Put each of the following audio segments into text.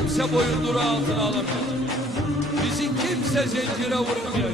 kimse boyunduru altına alamayacak. Bizi kimse zincire vurmayacak.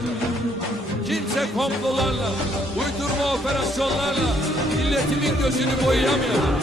Kimse komplolarla, uydurma operasyonlarla milletimin gözünü boyayamayacak.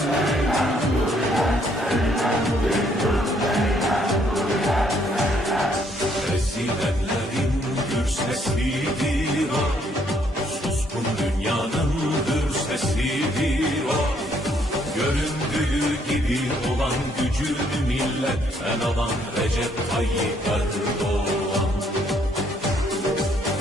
Ezilenlerin gür sesidir o Suskun dünyanın gür sesidir o Göründüğü gibi olan gücünü milletten alan Recep Tayyip Erdoğan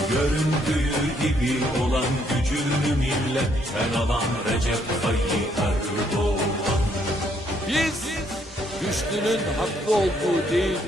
Göründüğü gibi olan gücünü milletten alan Recep Tayyip Erdoğan Biz güçlünün haklı olduğu değil,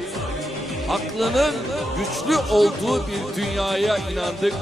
haklının güçlü olduğu bir dünyaya inandık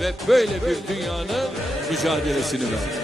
ve böyle bir dünyanın mücadelesini verdik.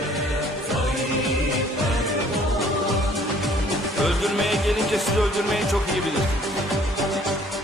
Öldürmeye gelince siz öldürmeyi çok iyi bilirsiniz.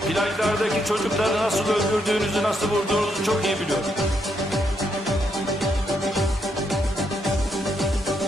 Plajlardaki çocukları nasıl öldürdüğünüzü, nasıl vurduğunuzu çok iyi biliyorum.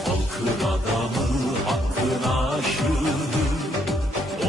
Halkın adamı, hakkın aşığı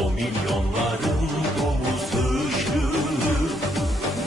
O milyonların domuz ışığı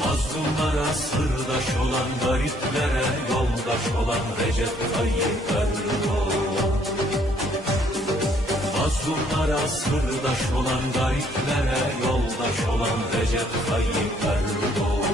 Mazlumlara sırdaş olan gariplere Yoldaş olan Recep Tayyip Erdoğan Mazlumlara sırdaş olan gariplere Yoldaş olan Recep Tayyip Erdoğan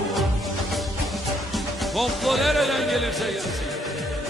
Komplo nereden gelirse gelsin.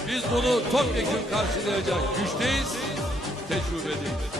Biz bunu topyekun karşılayacak güçteyiz, tecrübedeyiz.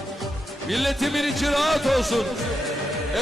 Milletimin içi rahat olsun.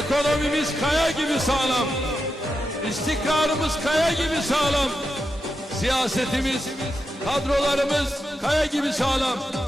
Ekonomimiz kaya gibi sağlam. İstikrarımız kaya gibi sağlam. Siyasetimiz, kadrolarımız kaya gibi sağlam.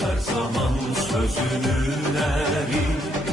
Her zaman sözünün eri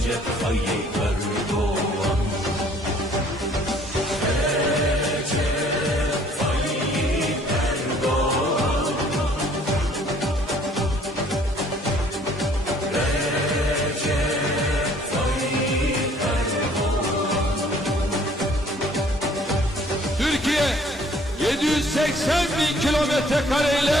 780 bin kilometre kareyle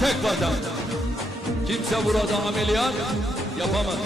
tek vatan. Kimse burada ameliyat yapamaz.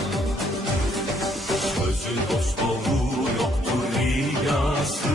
Sözü dost doğru yoktur riyası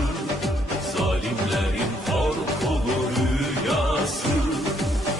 Zalimlerin korkulu rüyası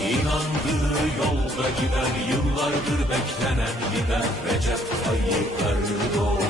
İnandığı yolda gider yıllardır beklenen lider Recep Tayyip Erdoğan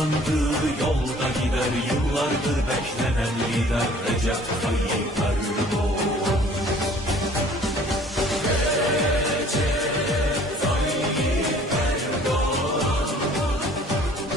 İnandığı yolda gider yıllardır beklenen lider Recep Tayyip Erdoğan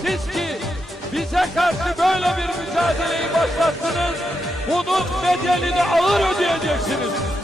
Siz ki bize karşı böyle bir mücadeleyi başlattınız. Bunun bedelini ağır ödeyeceksiniz.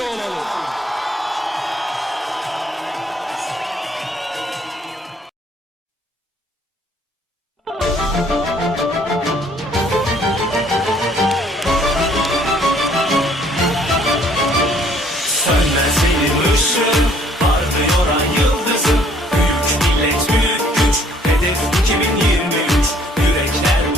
Olalım.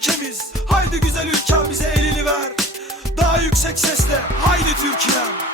ülkemiz. Haydi güzel ülkem bize elini ver. Daha yüksek sesle haydi Türkiye'm.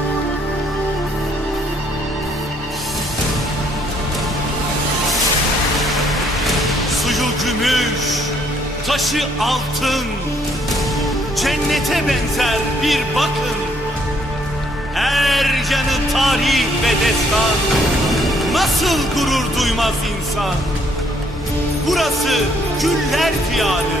burası güller diyarı,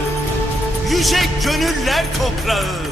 yüce gönüller toprağı.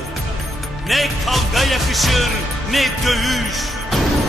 Ne kavga yakışır ne dövüş,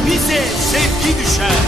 bize sevgi düşer,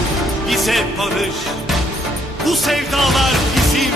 bize barış. Bu sevdalar bizim,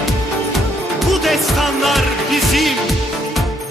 bu destanlar bizim,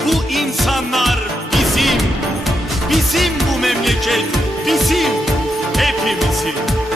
bu insanlar bizim. Bizim bu memleket, bizim, hepimizin.